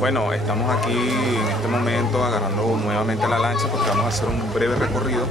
Bueno, estamos aquí en este momento agarrando nuevamente la lancha porque vamos a hacer un breve recorrido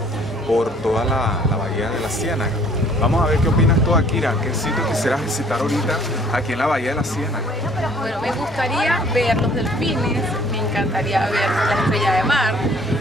por toda la, bahía de la Ciénaga. Vamos a ver qué opinas tú, Akira. ¿Qué sitio quisieras visitar ahorita aquí en la bahía de la Ciénaga? Bueno, me gustaría ver los delfines, me encantaría ver la estrella de mar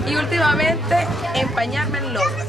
y últimamente empañarme en lodo.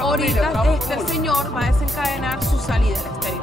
Ahorita este el señor va a desencadenar su salida estrella.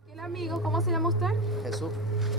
Aquí el amigo, ¿cómo se llama usted? Jesús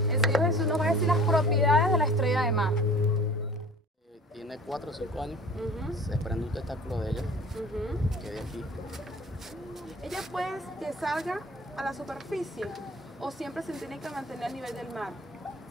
El señor Jesús nos va a decir las propiedades de la estrella de mar. eh, tiene 4 o 5 años. Se desprende un testáculo de ella, que de aquí. Ella puede que salga a la superficie o siempre se tiene que mantener a nivel del mar.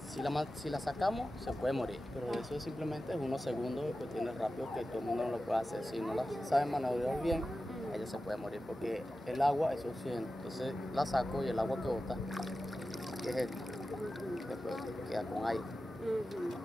Si la, si la sacamos, se puede morir. Pero eso simplemente es unos segundos que tiene rápido que todo el mundo no lo puede hacer. Si no la sabe maniobrar bien, ella se puede morir porque el agua es oxígeno. Entonces la saco y el agua que bota, que es esto, después queda con aire.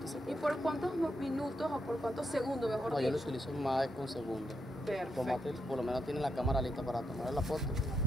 Y se ¿Y puede- por cuántos minutos o por cuántos segundos, mejor No, yo lo dicho? utilizo más de un segundo. Perfecto. Por lo menos tiene la cámara lista para tomar la foto.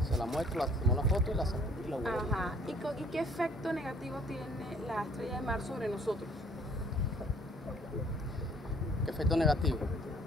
Se la muestro, la tomo la foto y la saco y la vuelvo. Ajá. ¿Y, qué efecto negativo tiene la estrella de mar sobre nosotros? ¿Qué efecto negativo?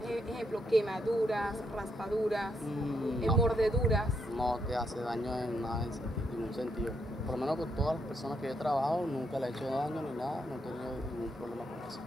Eh, ejemplo, quemaduras, raspaduras, Mm, no. mordeduras. no te hace daño en nada, en ningún sentido. Por lo menos con todas las personas que yo he trabajado, nunca le he hecho daño ni nada, no he tenido ningún problema con eso.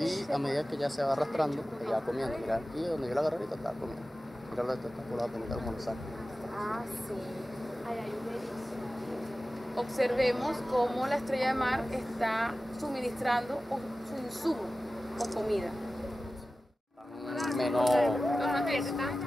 Y a medida que ya se va arrastrando, ella va comiendo. Mira aquí donde yo la agarré ahorita estaba comiendo. Mira lo espectacular, mira cómo lo saco. Ah, sí. Ay, ay, Observemos cómo la estrella de mar está suministrando su insumo o comida. Menos,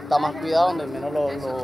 está más cuidado donde menos lo, lo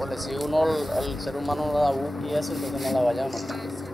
o le sigue uno al, al ser humano la busca y eso, entonces no la vaya a matar.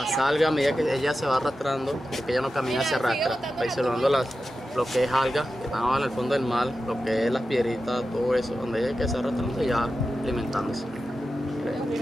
La salga a medida que ella se va arrastrando, porque ella no camina, se arrastra, va isolando las, lo que es alga, que están en el fondo del mar, lo que es las piedritas, todo eso, donde ella que se arrastrando ya alimentándose.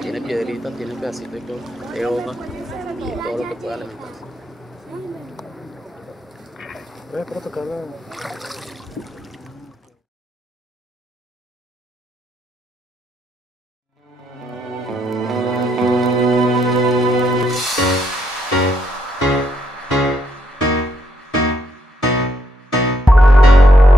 Tiene piedritas, tiene pedacitos de co- de hoja y todo lo que pueda alimentarse.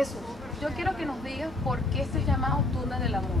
Jesús, yo quiero que nos digas por qué se llama túnel del amor.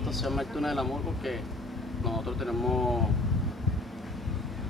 Esto se llama el túnel del amor porque nosotros tenemos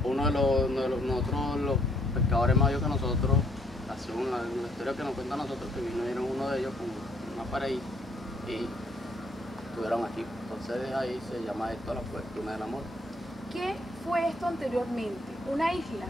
uno de los, uno de los- nosotros los pescadores mayores que nosotros, así una, una historia que nos cuenta a nosotros que vinieron uno de ellos con una pared y estuvieron aquí. Entonces desde ahí se llama esto la pues, túnel del amor. ¿Qué fue esto anteriormente? ¿Una isla?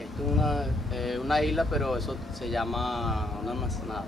Esto es una, eh, una isla, pero eso se llama una almacenada.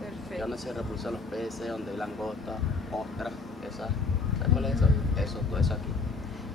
Perfecto. donde se reproducen los peces, donde hay langostas, ostras, esas. ¿Sabes cuál es eso? Eso, todo eso aquí.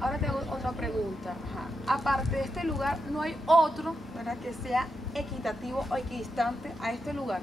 Ahora tengo otra pregunta. Ajá. Aparte de este lugar, ¿no hay otro ¿verdad? que sea equitativo o equidistante a este lugar?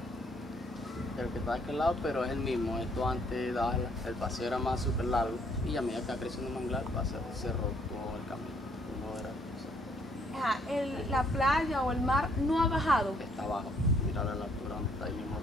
El que está de aquel lado, pero es el mismo. Esto antes daba el paseo era más súper largo y a medida que va creciendo el manglar, va a ser cerró todo el camino. Uno era, o sea, Ajá. el- la playa o el mar no ha bajado. está abajo. Mira la altura donde está ahí mismo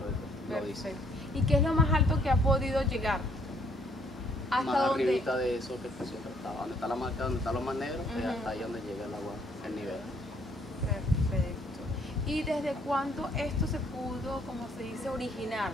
lo dice. ¿Y qué es lo más alto que ha podido llegar? ¿Hasta más dónde? arribita de eso que siempre estaba. Donde está la marca, donde está lo más negro, hasta ahí donde llega el agua, el nivel. Perfecto. ¿Y desde cuándo esto se pudo, como se dice, originar?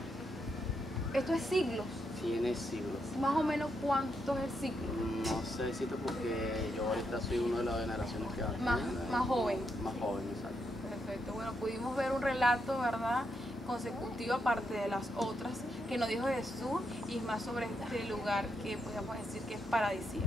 Esto es siglos. Tiene siglos. Más o menos cuánto es el siglo. No sé decirte porque yo ahorita soy uno de las generaciones que Más- más joven. Más joven, exacto. Perfecto. Bueno, pudimos ver un relato, ¿verdad? Consecutivo aparte de las otras que nos dijo Jesús y más sobre este lugar que podríamos decir que es paradisíaco.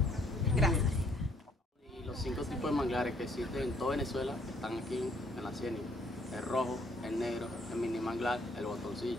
Gracias. Y los cinco tipos de manglares que existen en toda Venezuela están aquí en la ciénaga. El rojo, el negro, el mini manglar, el botoncillo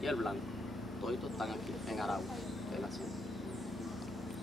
y el blanco. Todos estos están aquí en Aragua, en la ciénaga.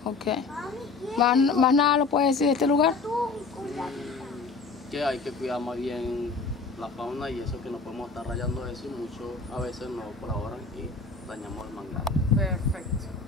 Ok. ¿Más, más nada lo puedes decir de este lugar? Que hay que cuidar más bien la fauna y eso que no podemos estar rayando eso y muchos a veces no colaboran y dañamos el manglar. Perfecto.